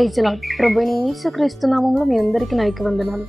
ప్రైజ్లా ప్రభుని యేసుక్రీస్తు నామంలో మీ అందరికీ నైక వందనాలు.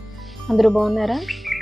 అందరూ బాగున్నారా?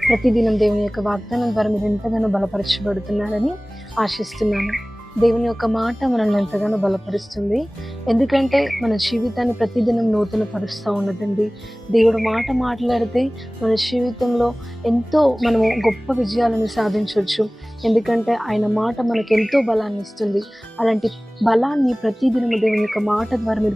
ప్రతిదినం దేవుని యొక్క వాగ్దానం ద్వారా మీరు ఎంతగానో బలపరచబడుతున్నారని ఆశిస్తున్నాను. దేవుని యొక్క మాట మనల్ని ఎంతగానో బలపరుస్తుంది. ఎందుకంటే మన జీవితాన్ని ప్రతిదినం నూతన పరుస్తూ ఉన్నదండి. దేవుడు మాట మాట్లాడితే మన జీవితంలో ఎంతో మనము గొప్ప విజయాలను సాధించవచ్చు. ఎందుకంటే ఆయన మాట మనకు ఎంతో బలాన్ని ఇస్తుంది. అలాంటి బలాన్ని ప్రతిదినము దేవుని యొక్క మాట ద్వారా మీరు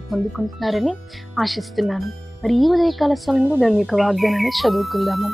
పొందుకుంటున్నారని ఆశిస్తున్నాను. మరి ఈ ఉదయకాల సమయంలో దేవుని యొక్క వాగ్దానాన్ని చదువుకుందాము.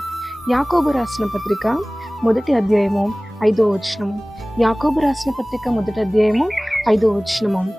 యాకోబు రాసిన పత్రిక మొదటి అధ్యాయము ఐదో వచనము. యాకోబు రాసిన పత్రిక మొదటి అధ్యాయము ఐదో వచనము.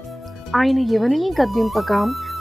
ఆయన ఎవరిని గద్దింపక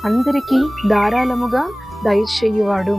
అందరికీ ధారాళముగా దయచేయువాడు.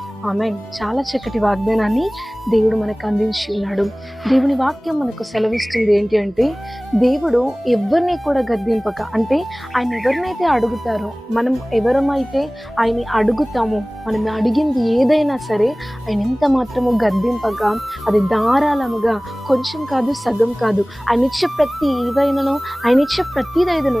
ఆమె చాలా చక్కటి వాగ్దానాన్ని దేవుడు మనకు అందించి ఉన్నాడు దేవుని వాక్యం మనకు సెలవిస్తుంది ఏంటి అంటే దేవుడు ఎవరిని కూడా గద్దింపక అంటే ఆయన ఎవరినైతే అడుగుతారో మనం ఎవరమైతే ఆయన అడుగుతామో మనం అడిగింది ఏదైనా సరే ఆయన ఎంత మాత్రమో గద్దింపక అది ధారాళముగా కొంచెం కాదు సగం కాదు ఆయన ఇచ్చే ప్రతి ఏదైనాను ఆయన ఇచ్చే ప్రతిదైదను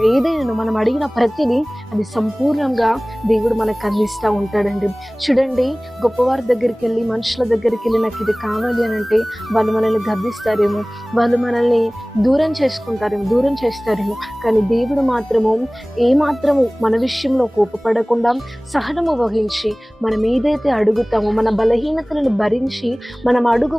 ఏదైనాను మనం అడిగిన ప్రతిదీ అది సంపూర్ణంగా దేవుడు మనకు అందిస్తూ ఉంటాడండి. చూడండి గొప్పవారి దగ్గరికి వెళ్ళి మనుషుల దగ్గరికి వెళ్ళి నాకు ఇది కావాలి అని అంటే వాళ్ళు మనల్ని గర్దిస్తారేమో వాళ్ళు మనల్ని దూరం చేసుకుంటారేమో దూరం చేస్తారేమో. కానీ దేవుడు మాత్రము ఏ మాత్రము మన విషయంలో కోపపడకుండా సహనము వహించి మనం ఏదైతే అడుగుతామో మన బలహీనతలను భరించి మనం అడుగు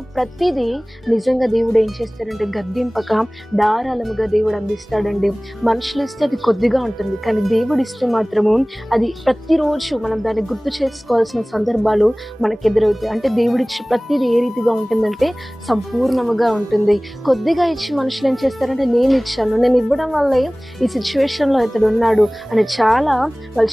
ప్రతిదీ నిజంగా దేవుడు ఏం చేస్తాడంటే గద్దింపక ధారాళముగా దేవుడు అందిస్తాడండి. మనుషులు ఇస్తే అది కొద్దిగా ఉంటుంది కానీ దేవుడు ఇస్తే మాత్రము అది ప్రతిరోజు మనం దాన్ని గుర్తు చేసుకోవాల్సిన సందర్భాలు మనకు ఎదురవుతాయి అంటే దేవుడిచ్చి ప్రతిది ఏ రీతిగా ఉంటుందంటే సంపూర్ణముగా ఉంటుంది. కొద్దిగా ఇచ్చి మనుషులు ఏం చేస్తారంటే నేను ఇచ్చాను నేను ఇవ్వడం వల్లే ఈ సిచ్యువేషన్లో ఇతడు ఉన్నాడు అని చాలా వాళ్ళు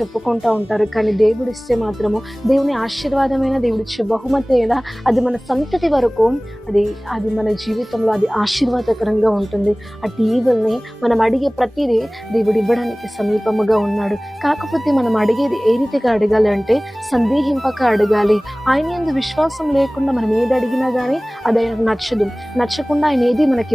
చెప్పుకుంటూ ఉంటారు. కానీ దేవుడు ఇస్తే మాత్రము దేవుని ఆశీర్వాదమైన దేవుడిచ్చే బహుమతి అయినా అది మన సంతతి వరకు అది అది మన జీవితంలో అది ఆశీర్వాదకరంగా ఉంటుంది. ఆ టీవీల్ని మనం అడిగే ప్రతిదీ దేవుడు ఇవ్వడానికి సమీపముగా ఉన్నాడు. కాకపోతే మనం అడిగేది ఏ రీతిగా అడగాలి అంటే సందేహింపక అడగాలి. ఆయన ఎందు విశ్వాసం లేకుండా మనం ఏది అడిగినా కానీ అది ఆయనకు నచ్చదు. నచ్చకుండా ఆయన ఏది మనకి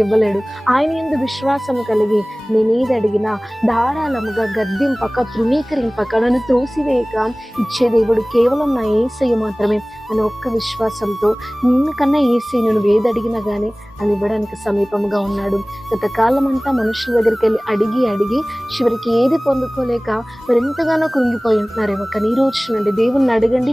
ఇవ్వలేడు. ఆయన ఎందు విశ్వాసం కలిగి నేను ఏది అడిగినా ధారాళముగా గద్దింపక తృణీకరింపక నన్ను త్రోసివేయక ఇచ్చే దేవుడు కేవలం నా ఏసయ్య మాత్రమే అని ఒక్క విశ్వాసంతో నిన్ను కన్నా ఏసై నువ్వు ఏది అడిగినా కానీ అని ఇవ్వడానికి సమీపంగా ఉన్నాడు. గత కాలం అంతా మనుషుల దగ్గరికి వెళ్ళి అడిగి అడిగి చివరికి ఏది పొందుకోలేక మరి ఎంతగానో కృంగిపోయి ఉంటున్నారేమో కానీ ఈ రోజు నుండి దేవుణ్ణి అడగండి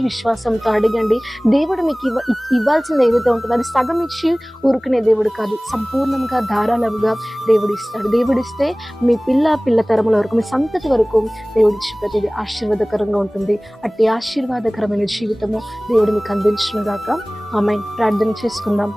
విశ్వాసంతో అడగండి. దేవుడు మీకు ఇవ్వ ఇవ్వాల్సింది ఏదైతే ఉంటుందో అది సగం ఇచ్చి ఊరుకునే దేవుడు కాదు సంపూర్ణంగా ధారాళంగా దేవుడు ఇస్తాడు దేవుడు ఇస్తే మీ పిల్ల పిల్ల తరముల వరకు మీ సంతతి వరకు దేవుడి ప్రతిదీ ఆశీర్వాదకరంగా ఉంటుంది. అట్టి ఆశీర్వాదకరమైన జీవితము దేవుడు మీకు అందించిన దాకా ఆమె ప్రార్థన చేసుకుందాం.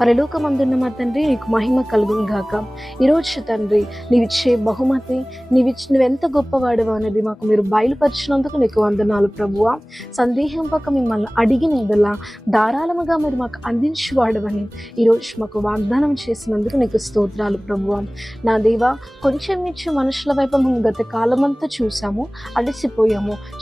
పరలోకమందున్న మా తండ్రి నీకు మహిమ కలుగును గాక ఈరోజు తండ్రి నీవిచ్చే బహుమతి నీవిచ్చి నువ్వెంత గొప్పవాడవు అనేది మాకు మీరు బయలుపరిచినందుకు నీకు వందనాలు ప్రభువ. సందేహింపక మిమ్మల్ని అడిగిన ఎదలా ధారాళముగా మీరు మాకు అందించువాడవని ఈరోజు మాకు వాగ్దానం చేసినందుకు నీకు స్తోత్రాలు ప్రభువ. నా దేవ కొంచెం ఇచ్చి మనుషుల వైపు మేము గత కాలమంతా చూసాము అలసిపోయాము.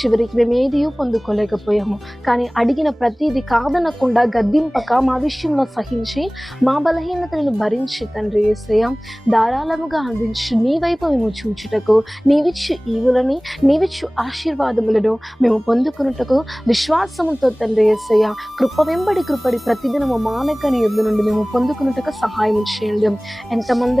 చివరికి మేము ఏది పొందుకోలేకపోయాము. కానీ అడిగిన ప్రతిదీ కాదనకుండా గద్దింపక మా విషయంలో సహించి మా బలహీనతలను భరించి తండ్రి ఏసయ్య ధారాళముగా అందించి నీ వైపు మేము చూచుటకు నీవిచ్చు ఈవులని నీవిచ్చు ఆశీర్వాదములను మేము పొందుకున్నటకు విశ్వాసముతో తండ్రి ఏసయ్య కృప వెంబడి కృపడి ప్రతిదినము మానకని ఎదురు నుండి మేము పొందుకున్నటకు సహాయం చేయండి. ఎంతమంది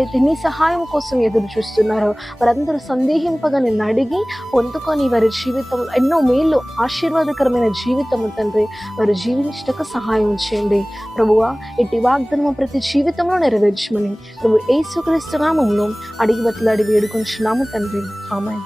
అయితే నీ సహాయం కోసం ఎదురు చూస్తున్నారో వారందరూ సందేహింపగా నిన్ను అడిగి పొందుకొని వారి జీవితంలో ఎన్నో మేలు ఆశీర్వాదకరమైన జీవితము తండ్రి వారు జీవించటకు సహాయం చేయండి. ప్రభువా ఇటు వాగ్దానం ప్రతి జీవితంలో నెరవేర్చమని ప్రభు ఏసుక్రీస్తు నామంలో అడిగి బతులాడి వేడుకొంచున్నాము తండ్రి. ఆమె